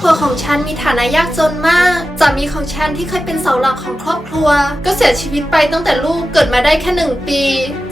ครัวของฉันมีฐานะยากจนมากสามีของฉันที่เคยเป็นเสาหลักของครอบครัว ก็เสียชีวิตไปตั้งแต่ลูกเกิดมาได้แค่หนึ่งปี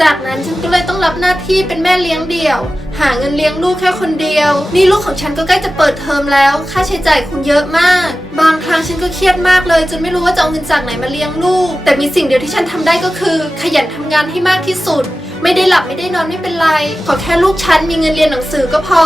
จากนั้นฉันก็เลยต้องรับหน้าที่เป็นแม่เลี้ยงเดี่ยว หาเงินเลี้ยงลูกแค่คนเดียว นี่ลูกของฉันก็ใกล้จะเปิดเทอมแล้ว ค่าใช้จ่ายคงเยอะมาก บางครั้งฉันก็เครียดมากเลย จนไม่รู้ว่าจะเอาเงินจากไหนมาเลี้ยงลูก แต่มีสิ่งเดียวที่ฉันทำได้ก็คือ ขยันทำงานให้มากที่สุด ไม่ได้หลับไม่ได้นอนไม่เป็นไร ขอแค่ลูกฉันมีเงินเรียนหนังสือก็พอ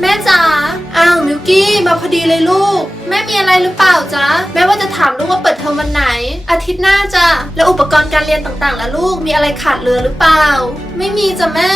แม่จ๋าอ้าวมิวกี้มาพอดีเลยลูก แม่มีอะไรหรือเปล่าจ๊ะแม่ว่าจะถามลูกว่าเปิดเทอมวันไหน อาทิตย์หน้าจ้ะแล้วอุปกรณ์การเรียนต่างๆล่ะลูกมีอะไรขาดเหลือหรือเปล่า ไม่มีจ้ะแม่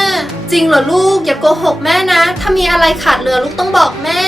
จริงเหรอลูกอย่าโกหกแม่นะ ถ้ามีอะไรขาดเหลือลูกต้องบอกแม่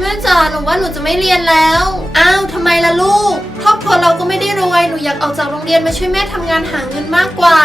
แม่จ๋าหนูว่าหนูจะไม่เรียนแล้ว อ้าวทำไมล่ะลูก ครอบครัวเราก็ไม่ได้รวย หนูอยากออกจากโรงเรียนมาช่วยแม่ทำงานหาเงินมากกว่า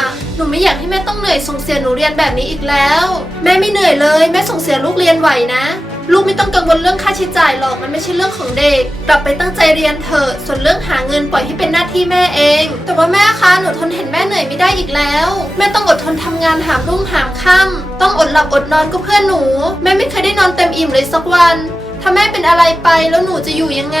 หนูไม่อยากให้แม่ต้องเหนื่อยส่งเสียหนูเรียนแบบนี้อีกแล้ว แม่ไม่เหนื่อยเลย แม่ส่งเสียลูกเรียนไหวนะ ลูกไม่ต้องกังวลเรื่องค่าใช้จ่ายหรอกมันไม่ใช่เรื่องของเด็ก กลับไปตั้งใจเรียนเถอะส่วนเรื่องหาเงินปล่อยให้เป็นหน้าที่แม่เอง แต่ว่าแม่คะหนูทนเห็นแม่เหนื่อยไม่ได้อีกแล้ว แม่ต้องอดทนทำงานหามรุ่งหามค่ำต้องอดหลับอดนอนก็เพื่อหนู แม่ไม่เคยได้นอนเต็มอิ่มเลยสักวันถ้าแม่เป็นอะไรไปแล้วหนูจะอยู่ยังไง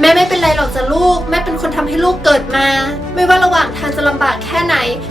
แม่ไม่เป็นไรหรอกจ้ะลูก แม่เป็นคนทำให้ลูกเกิดมา ไม่ว่าระหว่างทางจะลำบากแค่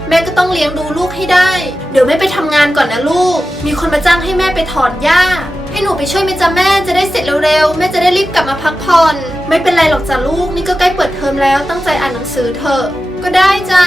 แม่ก็ต้องเลี้ยงดูลูกให้ได้ เดี๋ยวแม่ไปทำงานก่อนนะลูก มีคนมาจ้างให้แม่ไปถอนหญ้า ให้หนูไปช่วยแม่จ้ะแม่จะได้เสร็จเร็วๆ แม่จะได้รีบกลับมาพักผ่อน ไม่เป็นไรหรอกจ้ะลูก นี่ก็ใกล้เปิดเทอมแล้วตั้งใจอ่านหนังสือเถอะ ก็ได้จ้ะ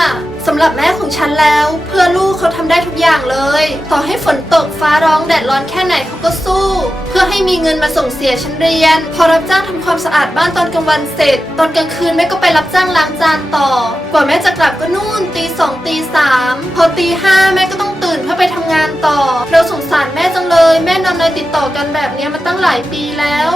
สำหรับแม่ ของฉันแล้ว เพื่อลูกเขาทำได้ทุกอย่างเลย ต่อให้ฝนตกฟ้าร้องแดดร้อนแค่ไหนเขาก็สู้ เพื่อให้มีเงินมาส่งเสียฉันเรียน พอรับจ้างทำความสะอาดบ้านตอนกลางวันเสร็จ ตอนกลางคืนแม่ก็ไปรับจ้างล้างจานต่อ กว่าแม่จะกลับก็นู่นตีสองตีสามพอตีห้าแม่ก็ต้องตื่นเพื่อไปทำงานต่อ เราสงสารแม่จังเลย แม่นอนเลยติดต่อกันแบบเนี้ยมาตั้งหลายปีแล้ว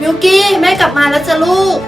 มิวกี้แม่กลับมาแล้วจ้ะลูก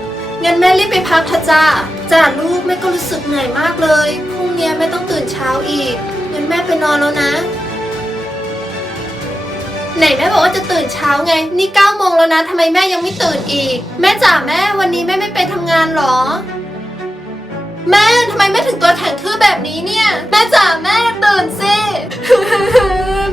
งั้นแม่รีบไปพักเถอะจ้าจ้าลูกแม่ก็รู้สึกเหนื่อยมากเลย พรุ่งนี้แม่ต้องตื่นเช้าอีก งั้นแม่ไปนอนแล้วนะ ไหนแม่บอกว่าจะตื่นเช้าไง นี่9ก้าโมงแล้วนะทำไมแม่ยังไม่ตื่นอีก แม่จ๋าแม่วันนี้แม่ไม่ไปทำงานหรอ แม่ทำไมแม่ถึงตัวแข็งทื่อแบบนี้เนี่ย แม่จ๋าแม่ตื่นสิ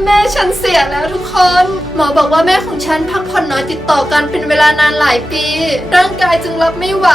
แม่ฉันเสียแล้วทุกคน หมอบอกว่าแม่ของฉันพักผ่อนน้อยติดต่อกันเป็นเวลานานหลายปี ร่างกายจึงรับไม่ไหว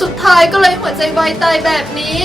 สุดท้ายก็เลยหัวใจวายตายแบบนี้